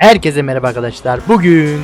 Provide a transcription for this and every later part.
Herkese merhaba arkadaşlar. Bugün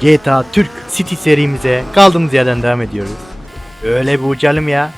GTA Türk City serimize kaldığımız yerden devam ediyoruz. Öyle bir uçalım ya.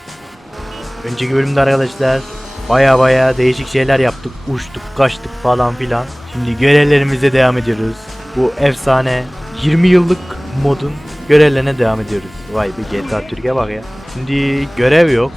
Önceki bölümde arkadaşlar baya baya değişik şeyler yaptık. Uçtuk, kaçtık falan filan. Şimdi görevlerimize devam ediyoruz. Bu efsane 20 yıllık modun görevlerine devam ediyoruz. Vay be GTA Türkiye bak ya. Şimdi görev yok.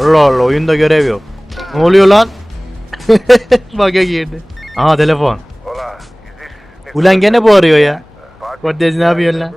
Allah Allah oyunda görev yok. Ne oluyor lan? Bug'a girdi. Aa telefon. Ulan gene bu arıyor ya. Cortez ne yapıyorsun lan?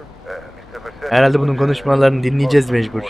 Herhalde bunun konuşmalarını dinleyeceğiz mecbur.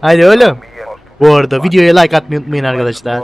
Haydi oğlum. Bu arada videoya like atmayı unutmayın arkadaşlar.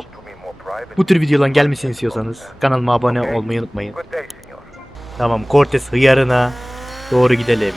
Bu tür videoların gelmesini istiyorsanız kanalıma abone olmayı unutmayın. Tamam Cortez hıyarına doğru gidelim.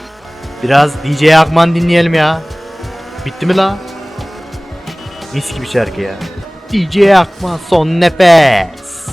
Biraz DJ Akman dinleyelim ya. Bitti mi la? Mis gibi şarkı ya. DJ Akman son nefes.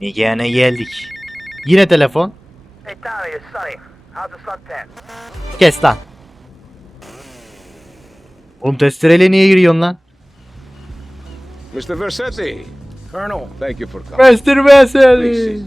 Mekana geldik. Yine telefon. Kes lan. Oğlum testereyle niye giriyorsun lan? Mr. Versetti. Colonel. Thank you for coming. Master Veseli.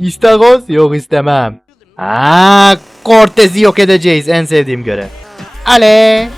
İstakoz? Yok istemem. Aa, Cortez'i yok edeceğiz. En sevdiğim görev. Ale.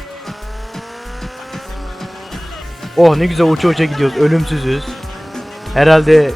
Oh ne güzel uça uça gidiyoruz. Ölümsüzüz. Herhalde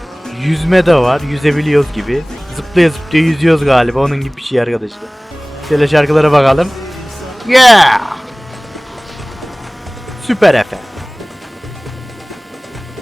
yüzme de var. Yüzebiliyoruz gibi. Zıplaya zıplaya yüzüyoruz galiba. Onun gibi bir şey arkadaşlar. Şöyle şarkılara bakalım. Yeah. Süper efe.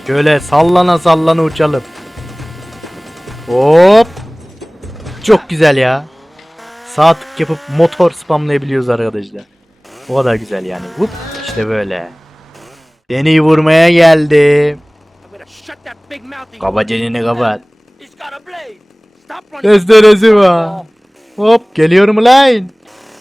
Şöyle sallana sallana uçalım. Hop. Çok güzel ya. Sağ tık yapıp motor spamlayabiliyoruz arkadaşlar. O kadar güzel yani. Hop işte böyle. Seni vurmaya geldim. Kaba çeneni kapat. Testeresi var. Hop geliyorum lan.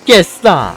Kes lan.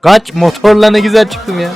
Kaç motorla ne güzel çıktım ya.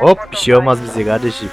Hop bir şey olmaz bize kardeşim.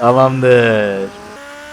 Tamamdır.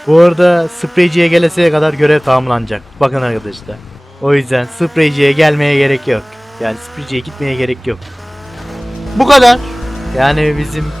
Bu arada spreyciye geleseye kadar görev tamamlanacak. Bakın arkadaşlar. O yüzden spreyciye gelmeye gerek yok. Yani spreyciye gitmeye gerek yok. Bu kadar. Yani bizim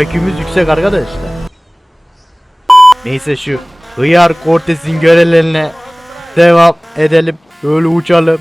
IQ'muz yüksek arkadaşlar. Neyse şu Hıyar Cortez'in görevlerine devam edelim. Böyle uçalım.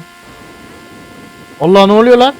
Allah ne oluyor lan?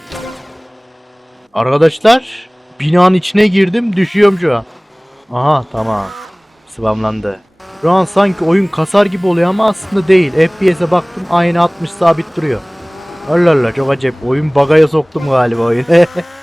Arkadaşlar binanın içine girdim düşüyorum şu an. Aha tamam. Spamlandı. Şu an sanki oyun kasar gibi oluyor ama aslında değil. FPS'e baktım aynı 60 sabit duruyor. Allah Allah çok acayip. Oyun bagaya soktum galiba oyun.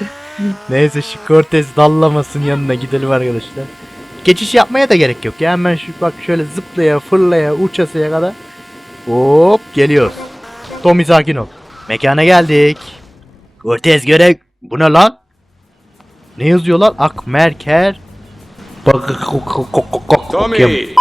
Neyse şu Cortez dallamasın yanına gidelim arkadaşlar. Geçiş yapmaya da gerek yok ya. Hemen şu bak şöyle zıplaya fırlaya uçasıya kadar. Hop geliyoruz. Tommy sakin ol. Mekana geldik. Cortez görev. Bu ne lan? Ne yazıyorlar? Akmerker. Bak Tommy.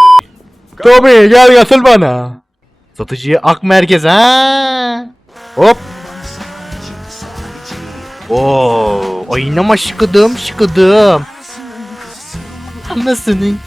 Tommy gel katıl bana. Satıcıya ak merkez ha. Hop. Oo, oynama şıkıdım şıkıdım. Anasının.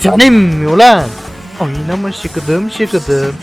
Senin ulan. Oynama şıkıdım şıkıdım.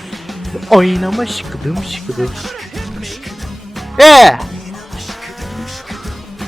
Oynama şıkıdım şıkıdım. Eee.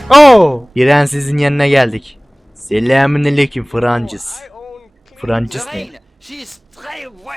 Oo, Prensizin yanına geldik. Selamünaleyküm Francız. Francız ne?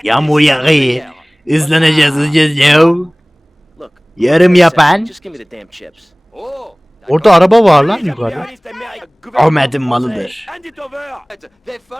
Yağmur yağıyor. Hızlanacağız hızlanacağız ya. Yarım yapan. Orada araba var lan yukarıda. Ahmet'in malıdır.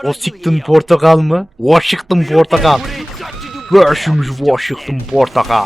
O siktin portakal mı? Washington portakal. Görüşmüş Washington portakal.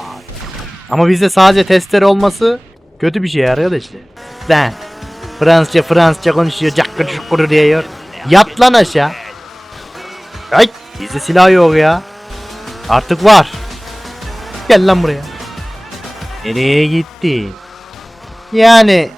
Ama bizde sadece testere olması kötü bir şey arkadaşlar. Lan. Fransızca Fransızca konuşuyor. Cakkır çukkuru diyor. Yat lan aşağı. Ay bizde silah yok ya. Artık var. Gel lan buraya. Nereye gitti? Yani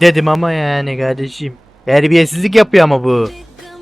dedim ama yani kardeşim. Terbiyesizlik yapıyor ama bu.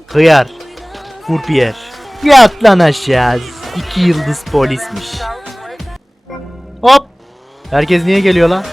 Hıyar. Kurpiyer. Yat lan aşağı. İki yıldız polismiş. Hop. Herkes niye geliyor lan?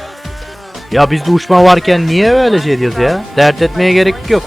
Ya bizde uçma varken niye öyle şey diyoruz ya? Dert etmeye gerek yok.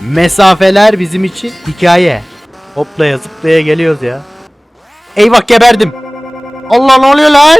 Mesafeler bizim için hikaye. Hoplaya zıplaya geliyoruz ya. Eyvah geberdim. Allah ne oluyor lan?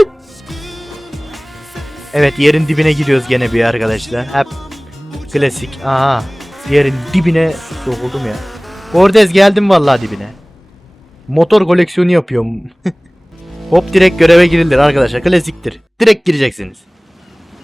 Evet yerin dibine gidiyoruz gene bir arkadaşlar. Hep klasik. Aha. Yerin dibine sokuldum ya. Cortez geldim vallahi dibine. Motor koleksiyonu yapıyorum. Hop direkt göreve girilir arkadaşlar. Klasiktir. Direkt gireceksiniz.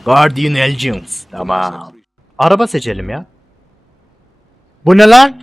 Guardian Engines. Tamam. Araba seçelim ya. Bu ne lan?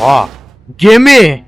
Oha. Gemi.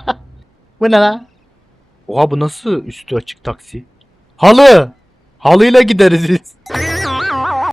bu ne lan? Oha bu nasıl üstü açık taksi? Halı. Halıyla gideriz biz.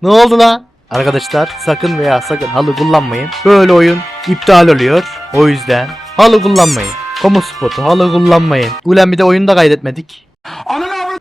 ne oldu lan? Arkadaşlar sakın veya sakın halı kullanmayın. Böyle oyun iptal oluyor. O yüzden halı kullanmayın. Kamu spotu halı kullanmayın. Ulan bir de oyunu da kaydetmedik.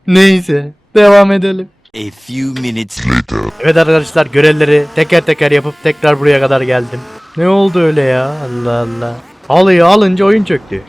Neyse devam edelim. A few minutes later. Evet arkadaşlar görevleri teker teker yapıp tekrar buraya kadar geldim. Ne oldu öyle ya? Allah Allah. Halıyı alınca oyun çöktü.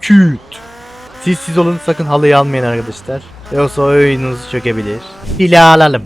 Küt. Siz siz olun sakın halıyı almayın arkadaşlar. Yoksa oyununuz çökebilir. Silah alalım.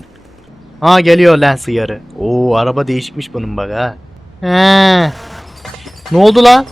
Ha geliyor lens yarı. Oo araba değişikmiş bunun bak ha. He. Ne oldu lan?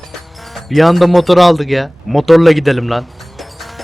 Bir anda motor aldık ya. Motorla gidelim lan.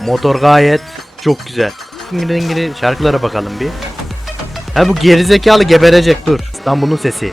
Motor gayet çok güzel. İngiri şarkılara bakalım bir. Ha bu gerizekalı geberecek dur. İstanbul'un sesi.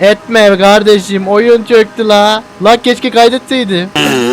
Etme kardeşim oyun çöktü la. La keşke kaydetseydim.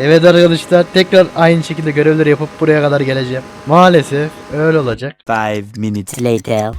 evet arkadaşlar tekrar aynı şekilde görevleri yapıp buraya kadar geleceğim. Maalesef öyle olacak. Five minutes later.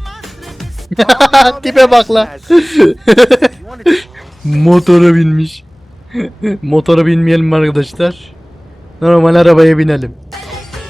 Tipe bak la. Motora binmiş. Motora binmeyelim arkadaşlar. Normal arabaya binelim.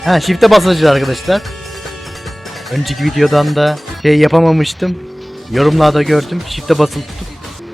Ha shift'e basacağız arkadaşlar. Önceki videodan da şey yapamamıştım. Yorumlarda gördüm. Shift'e basılı tutup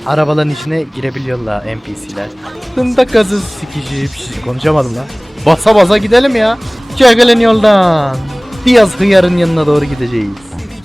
arabaların içine girebiliyorlar NPC'ler. Bunda gazı sikişip konuşamadım lan. Basa basa gidelim ya. Çekilin yoldan. Diyaz hıyarın yanına doğru gideceğiz.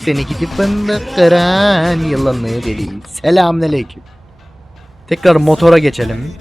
Seni gidip fındık kıran yılanı deli. Selamünaleyküm. Tekrar motora geçelim.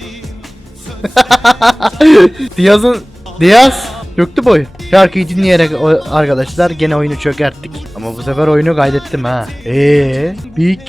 Diyaz'ın Diyaz Çöktü boy. Şarkıyı dinleyerek o- arkadaşlar gene oyunu çökerttik. Ama bu sefer oyunu kaydettim ha. Eee Big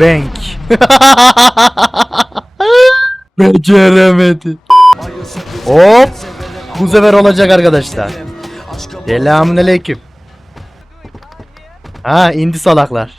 Bang. Beceremedi. Hop. Bu sefer olacak arkadaşlar. Selamünaleyküm. Ha indi salaklar.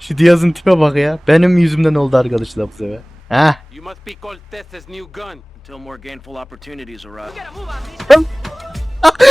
Şu Diyaz'ın tipe bak ya. Benim yüzümden oldu arkadaşlar bu sefer. Ha. You must be called Tessa's new gun. Until more gainful opportunities arise.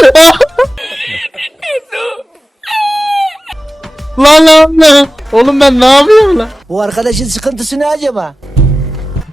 Lan lan lan. Oğlum ben ne yapıyorum lan? Bu arkadaşın sıkıntısı ne acaba?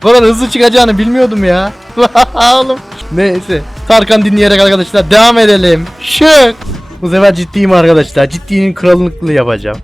Bu kadar hızlı çıkacağını bilmiyordum ya. Oğlum. Neyse. Tarkan dinleyerek arkadaşlar devam edelim. Şık. Bu sefer ciddiyim arkadaşlar. Ciddinin krallıklı yapacağım.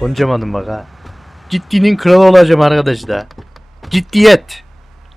Konuşamadım bak ha. Ciddinin kralı olacağım arkadaşlar. Ciddiyet.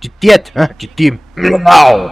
Ciddiyet. Heh, ciddiyim.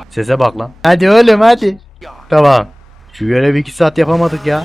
Sese bak lan. Hadi oğlum hadi. Tamam. Şu görevi 2 saat yapamadık ya.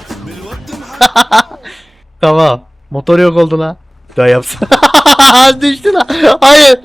tamam. Motor yok oldu lan. Bir Daha yapsın. Düştü lan. Hayır.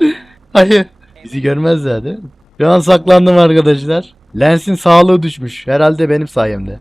Hayır. Bizi görmezler değil mi? Şu an saklandım arkadaşlar. Lensin sağlığı düşmüş. Herhalde benim sayemde.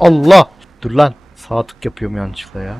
Allah. Dur lan. Sağ tık yapıyorum yanlışlıkla ya.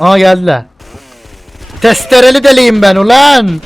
Aa geldiler. Testereli deliyim ben ulan.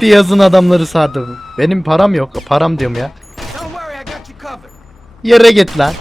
Diyaz'ın adamları sardı. Benim param yok. Param diyorum ya. Yere git lan.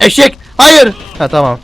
Eşek. Hayır. Ha tamam.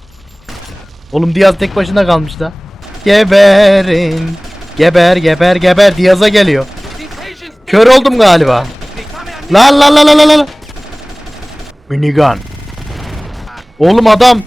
Oğlum Diyaz tek başına kalmış da. Geberin. Geber geber geber Diyaz'a geliyor. Kör oldum galiba. Lan lan lan lan lan. Minigun. Oğlum adam.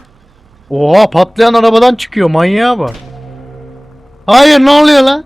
Oha patlayan arabadan çıkıyor manyağa bak. Hayır ne oluyor lan?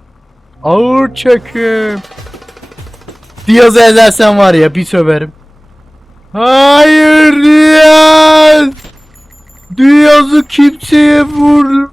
Ağır çekim. Diyaz'ı ezersen var ya bir söverim. Hayır Diyaz. Diyaz'ı kimseye vurma.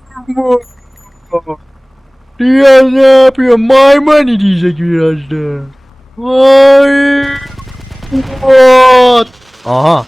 Diyaz ne yapıyor? My money diyecek birazdan. Hayır. What? Aha.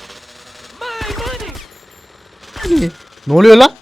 Ne oluyor lan?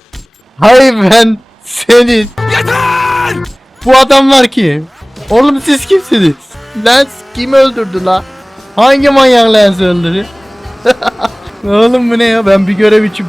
Hayır ben senin. Bu adam var ki. Oğlum siz kimsiniz? Lens kim öldürdü la? Hangi manyak Lens öldürdü? Oğlum bu ne ya? Ben bir görev için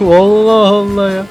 Allah Allah ya.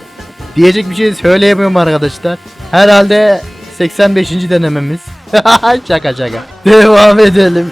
Diyecek bir şey söyleyemiyorum arkadaşlar. Herhalde 85. denememiz. şaka şaka. Devam edelim.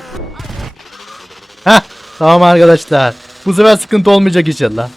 Heh, tamam arkadaşlar. Bu sefer sıkıntı olmayacak inşallah.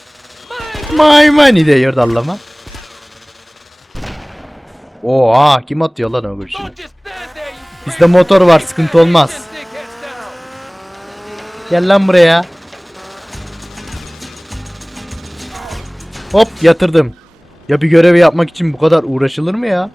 My money diyor dallama. Oha kim atıyor lan there, you Bizde motor var sıkıntı olmaz. Gel lan buraya. Hop yatırdım. Ya bir görevi yapmak için bu kadar uğraşılır mı ya?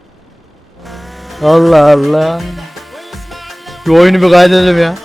Allah Allah. Şu oyunu bir kaydedelim ya.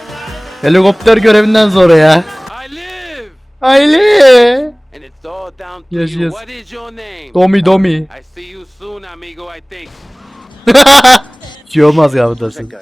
Helikopter görevinden sonra ya. I live! Aile. And it's all down to Yes, yes. Domi domi. Şey olmaz ya buradasın.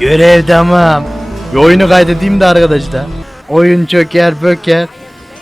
Görev tamam. Bir oyunu kaydedeyim de arkadaşlar. Oyun çöker böker.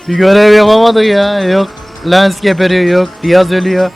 Bir görev yapamadık ya. Yok lens geberiyor yok. Diaz ölüyor.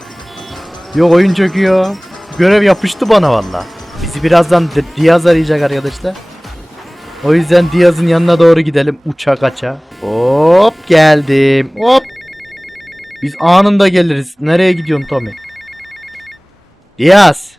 Yok oyun çöküyor. Görev yapıştı bana valla. Bizi birazdan Di- Diaz arayacak arkadaşlar. O yüzden Diaz'ın yanına doğru gidelim uça kaça. Hop geldim. Hop. Biz anında geliriz. Nereye gidiyorsun Tommy? Diaz.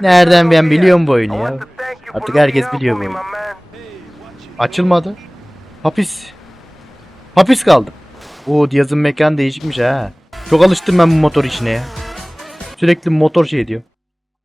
Nereden ben biliyorum bu oyunu ya. Artık herkes biliyor bu oyunu. Açılmadı. Hapis. Hapis kaldım. Oo Diaz'ın mekan değişikmiş ha. Çok alıştım ben bu motor işine ya. Sürekli motor şey diyor.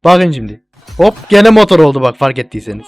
Bakın şimdi. Hop gene motor oldu bak fark ettiyseniz.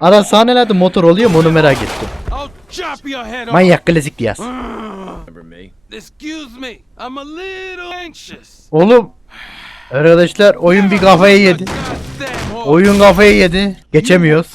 Ara sahnelerde motor oluyor mu onu merak ettim. Manyak klasik Diaz. Remember me? Excuse me, I'm a little anxious. Oğlum. Arkadaşlar oyun bir kafayı yedi. Oyun kafayı yedi. Geçemiyoruz.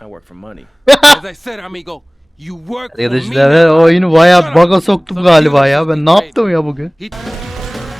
Me. I work for money. As I said, amigo, you work for me Arkadaşlar now. ben oyunu bayağı baga soktum galiba ya. Ben ne yaptım ya bugün? He-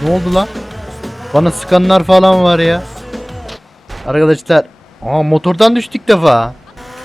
Ne oldu lan? Bana sıkanlar falan var ya. Arkadaşlar. Aa motordan düştük defa.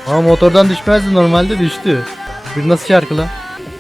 Aa motordan düşmezdi normalde düştü. Bir nasıl şarkı lan?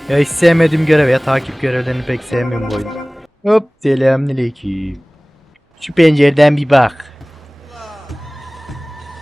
Ya hiç sevmediğim görev ya. Takip görevlerini pek sevmiyorum bu oyunda. Hop selamünaleyküm. Şu pencereden bir bak.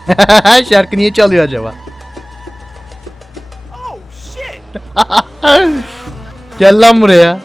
şarkı niye çalıyor acaba? Gel lan buraya.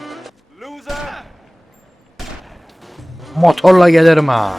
Motorla gelirim ha.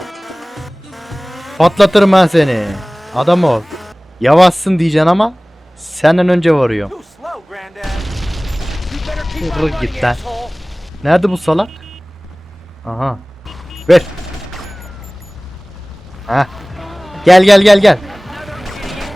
Patlatırım ben seni. Adam ol. Yavaşsın diyeceksin ama senden önce Yürü running, git lan. Nerede bu salak? Aha. Ver. Ha. Gel gel gel gel.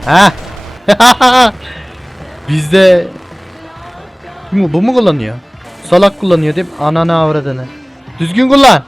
Ha. Bizde bu, bu mu kullanıyor? Salak kullanıyor değil mi? Ananı avradını. Düzgün kullan.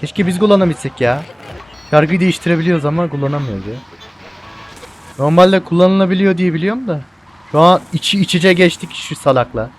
Keşke biz kullanabilsek ya. Şarkıyı değiştirebiliyoruz ama kullanamıyoruz ya. Normalde kullanılabiliyor diye biliyorum da. Şu an içi iç içe geçtik şu salakla.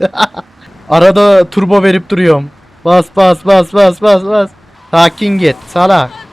Arada turbo verip duruyorum. Bas bas bas bas bas bas. Sakin git salak.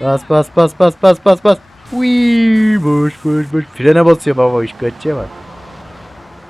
Bas bas bas bas bas bas bas. Uy, boş boş boş. Frene basıyor baba iş kaçıyor bak.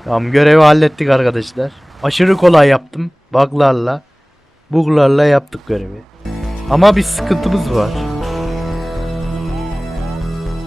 Tamam görevi hallettik arkadaşlar. Aşırı kolay yaptım. Buglarla. Buglarla yaptık görevi. Ama bir sıkıntımız var.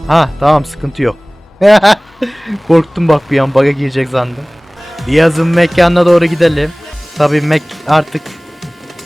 Ha tamam sıkıntı yok. Korktum bak bir an bug'a girecek sandım. Diaz'ın mekanına doğru gidelim. Tabii mek artık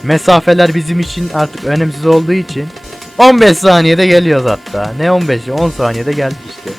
mesafeler bizim için artık önemsiz olduğu için 15 saniyede geliyoruz hatta. Ne 15'i 10 saniyede geldik işte.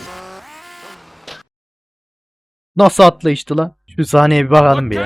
Nasıl atlayıştı lan? Şu sahneye bir bakalım bir ya.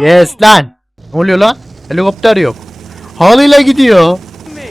Yes lan. Ne oluyor lan? Helikopter yok. Halıyla gidiyor.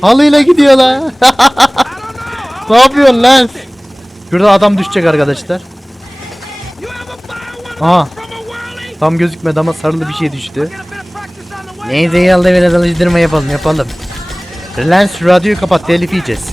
Halıyla gidiyor lan. ne yapıyorsun lan? Şurada adam düşecek arkadaşlar. Aha. Tam gözükmedi ama sarılı bir şey düştü. Neyse yalda biraz alıştırma yapalım yapalım. Lens radyoyu kapat telif yiyeceğiz.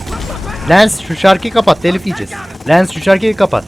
Lens şu şarkıyı kapat telif yiyeceğiz. Lens şu şarkıyı kapat.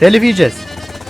Telif yiyeceğiz.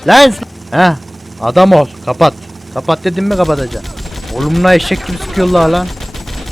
Lens. Heh. Adam ol kapat. Kapat dedim mi kapatacağım. Oğlum lan eşek gibi sıkıyorlar lan.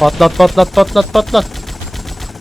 Patlat patlat patlat patlat.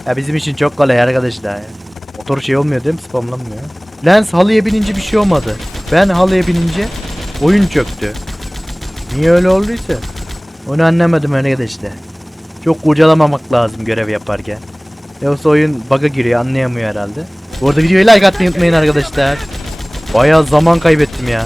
Ya bizim için çok kolay arkadaşlar ya. Motor şey olmuyor değil mi? Spamlanmıyor. Lens halıya binince bir şey olmadı. Ben halıya binince oyun çöktü. Niye öyle olduysa? Onu anlamadım arkadaşlar. Çok kurcalamamak lazım görev yaparken. Yoksa oyun bug'a giriyor anlayamıyor herhalde. Bu arada videoyu like atmayı unutmayın arkadaşlar. Bayağı zaman kaybettim ya.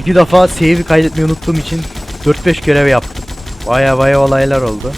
İki defa save'i kaydetmeyi unuttuğum için 4-5 görev yaptım. Baya baya olaylar oldu.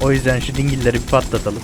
O yüzden şu dingilleri bir patlatalım.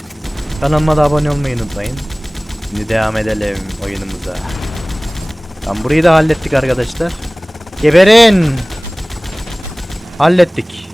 Kanalıma da abone olmayı unutmayın. Şimdi devam edelim oyunumuza. Tamam burayı da hallettik arkadaşlar. Geberin. Hallettik.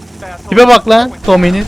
Tipe bak lan Tommy'nin.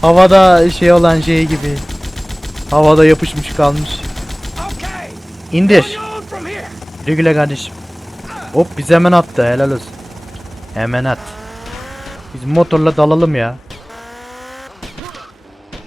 Havada şey olan şey gibi. Havada yapışmış kalmış. İndir. Güle güle kardeşim. Hop biz hemen attı helal olsun. Hemen at. Biz motorla dalalım ya.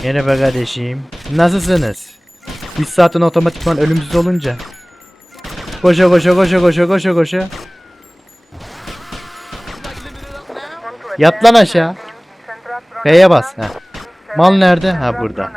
Merhaba kardeşim. Nasılsınız? Biz zaten otomatikman ölümsüz olunca. Koşa koşa koşa koşa koşa koşa. Yat lan aşağı. F'ye bas. Ha. Mal nerede? Ha burada.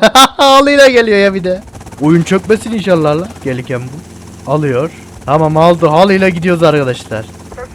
Halıyla geliyor ya bir de. Oyun çökmesin inşallah la. Gelirken bu. Alıyor. Tamam aldı. Halıyla gidiyoruz arkadaşlar.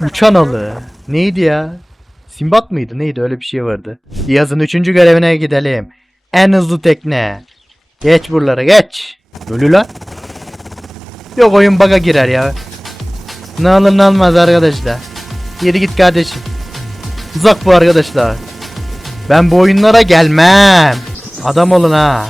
Uçan halı. Neydi ya? Simbat mıydı? Neydi? Öyle bir şey vardı. Yazın üçüncü görevine gidelim. En hızlı tekne. Geç buralara geç. Ölü lan. Yok oyun baga girer ya. Ne alır ne almaz arkadaşlar. Geri git kardeşim. Uzak bu arkadaşlar. Ben bu oyunlara gelmem. Adam olun ha.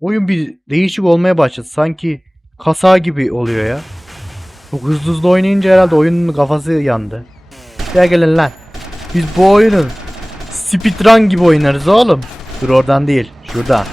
Oyun bir değişik olmaya başladı. Sanki kasa gibi oluyor ya. Çok hızlı hızlı oynayınca herhalde oyunun kafası yandı. Gel gelin lan. Biz bu oyunu speedrun gibi oynarız oğlum. Dur oradan değil. Şuradan.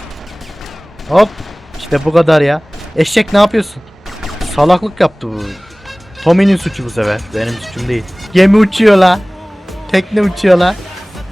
Hop. İşte bu kadar ya. Eşek ne yapıyorsun? Salaklık yaptı bu. Tommy'nin suçu bu sefer. Benim suçum değil. Gemi uçuyor la. Tekne uçuyor la.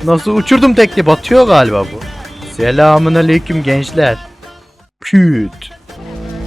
Nasıl uçurdum tekne batıyor galiba bu. Selamun aleyküm gençler. Püt.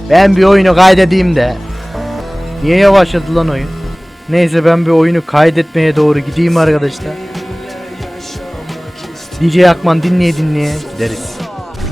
Ben bir oyunu kaydedeyim de. Niye yavaşladı lan oyun? Neyse ben bir oyunu kaydetmeye doğru gideyim arkadaşlar. DJ Akman dinleye dinleye gideriz.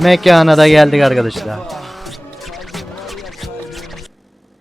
Mekana da geldik arkadaşlar.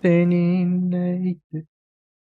Seninle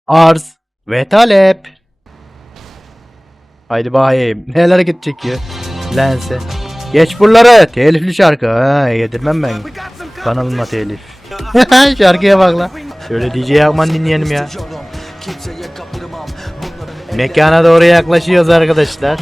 Arz ve talep. Haydi bakayım. Neler hareket çekiyor? Lense. Geç buraları. Telifli şarkı. Ha, yedirmem ben. Kanalıma telif. Şarkıya bak lan. Şöyle DJ Yakman dinleyelim ya. Mekana doğru yaklaşıyoruz arkadaşlar.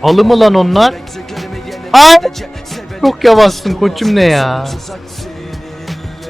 Halı mı lan onlar? Ay! Çok yavaşsın koçum ne ya?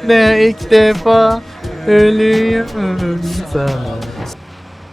Ne ilk defa ölüyorum sana.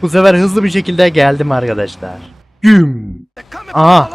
Bu sefer hızlı bir şekilde geldim arkadaşlar. Güm. Aha.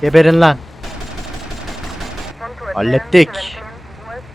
Geberin lan. Hallettik.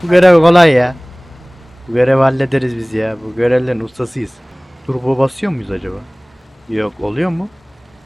Bu görev kolay ya. Bu görevi hallederiz biz ya. Bu görevlerin ustasıyız. Turbo basıyor muyuz acaba? Yok oluyor mu?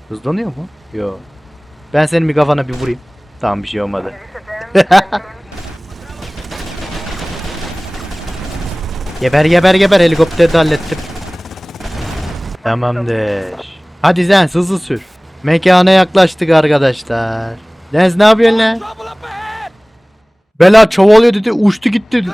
Hızlanıyor mu? Yok. Ben senin bir kafana bir vurayım. Tamam bir şey olmadı. geber geber geber helikopteri de hallettim. Tamamdır. Hadi sen hızlı sür. Mekana yaklaştık arkadaşlar. Lens ne yapıyorsun lan? Bela çoğalıyor dedi uçtu gitti.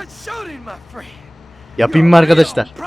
Yapayım mı arkadaşlar?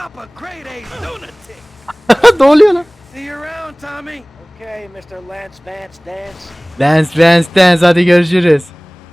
Ne oluyor lan? See you around, Tommy. Okay, Mr. Lance Vance Dance. Dance dance dance hadi görüşürüz.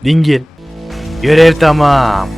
Dingil. Görev tamam.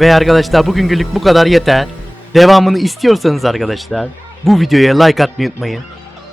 Ve arkadaşlar bugünkülük bu kadar yeter. Devamını istiyorsanız arkadaşlar bu videoya like atmayı unutmayın.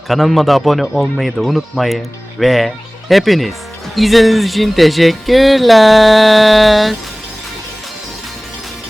Kanalıma da abone olmayı da unutmayın. Ve hepiniz izlediğiniz için teşekkürler.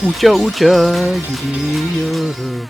Uça uça gidiyorum.